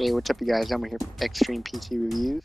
Hey, what's up you guys? I'm here from XStream PC Reviews.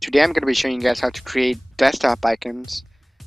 Today I'm going to be showing you guys how to create desktop icons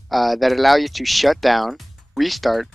uh, that allow you to shut down, restart,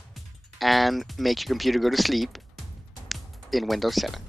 and make your computer go to sleep in Windows 7.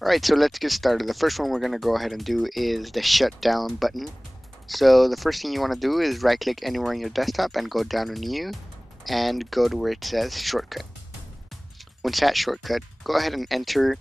Alright, so let's get started. The first one we're going to go ahead and do is the shutdown button. So the first thing you want to do is right click anywhere on your desktop and go down to new and go to where it says shortcut. Once that shortcut, go ahead and enter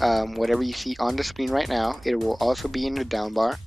um, whatever you see on the screen right now. It will also be in the down bar.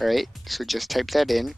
Alright, so just type that in.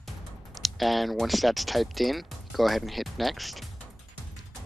And once that's typed in, go ahead and hit next.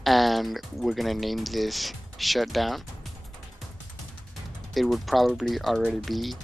And we're going to name this shutdown. It would probably already be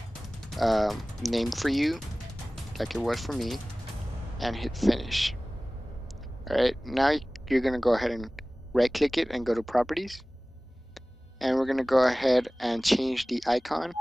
um, named for you, like it was for me. And hit finish. Alright, now you're going to go ahead and right click it and go to properties and we're gonna go ahead and change the icon.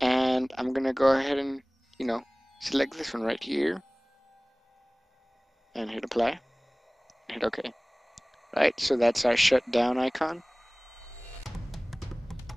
And I'm gonna go ahead and you know select this one right here. And hit apply. Hit OK. Right so that's our shutdown icon.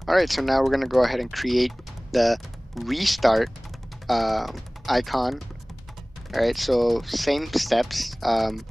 Alright so now we're gonna go ahead and create the restart uh, icon. Alright so same steps um,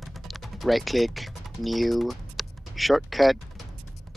right click new shortcut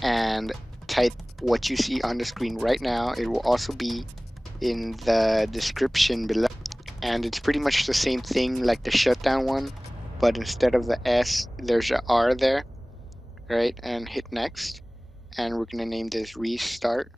and type what you see on the screen right now. It will also be in the description below. And it's pretty much the same thing like the shutdown one, but instead of the S, there's a R there, right? And hit next. And we're gonna name this restart.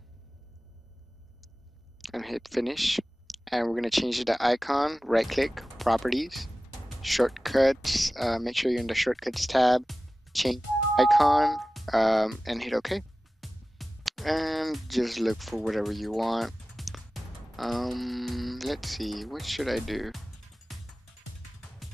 And hit finish. And we're gonna change the icon, right click, properties, shortcuts, uh, make sure you're in the shortcuts tab, change icon, um, and hit OK. And just look for whatever you want. Um, let's see, what should I do?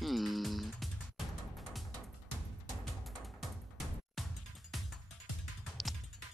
Hmm.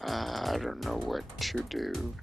Uh, I don't know what to do.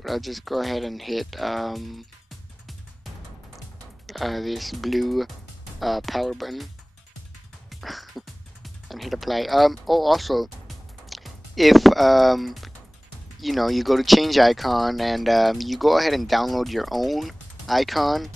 But I'll just go ahead and hit um, uh, this blue uh, power button and hit apply. Um, oh, also, if um, you know you go to change icon and um, you go ahead and download your own icon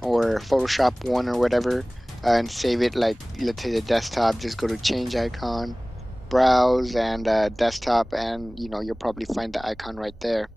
or Photoshop one or whatever uh, and save it like let's say the desktop just go to change icon browse and uh, desktop and you know you'll probably find the icon right there.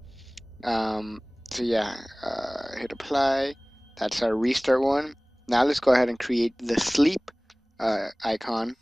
Um, so yeah uh, hit apply that's our restart one. Now let's go ahead and create the sleep uh, icon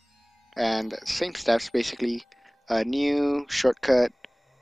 and same steps basically a new shortcut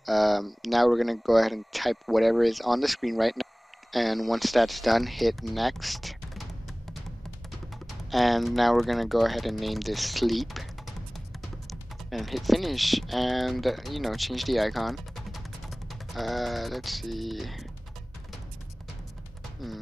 um, now we're gonna go ahead and type whatever is on the screen right now and once that's done hit next and now we're gonna go ahead and name this sleep and hit finish and you know change the icon uh, let's see hmm.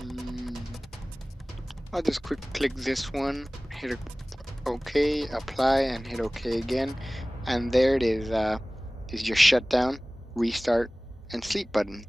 Hmm. I'll just quick click this one hit OK, apply, and hit OK again. And there it is, uh, is your shutdown, restart, and sleep button.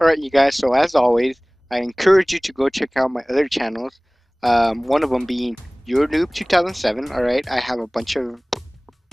Alright you guys, so as always, I encourage you to go check out my other channels. Um, one of them being Uranoob 2007, alright? I have a bunch of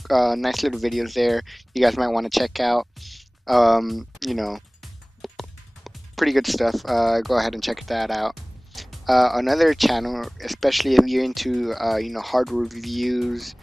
uh, nice little videos there you guys might want to check out. Um, you know, pretty good stuff. Uh, go ahead and check that out uh, another channel, especially if you're into uh, you know hardware reviews,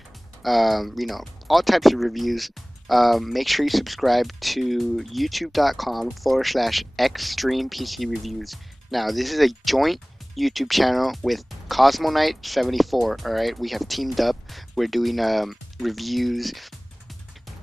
um, you know all types of reviews. Um, make sure you subscribe to youtube.com forward slash XStream PC Reviews. Now, this is a joint YouTube channel with Cosmoknight74. All right, we have teamed up. We're doing um, reviews,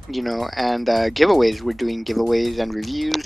you know, and uh, giveaways. We're doing giveaways and reviews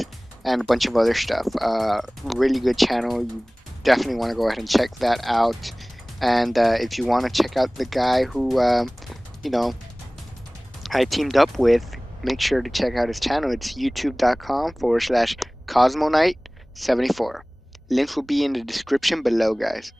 and a bunch of other stuff. Uh, really good channel. You definitely want to go ahead and check that out. And uh, if you want to check out the guy who, um, you know, I teamed up with, make sure to check out his channel. It's youtube.com forward slash Cosmoknight74. Links will be in the description below, guys.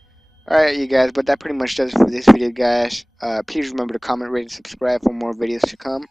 Alright, you guys, but that pretty much does it for this video, guys. Uh, please remember to comment, rate, and subscribe for more videos to come.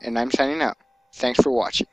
And I'm signing out. Thanks for watching.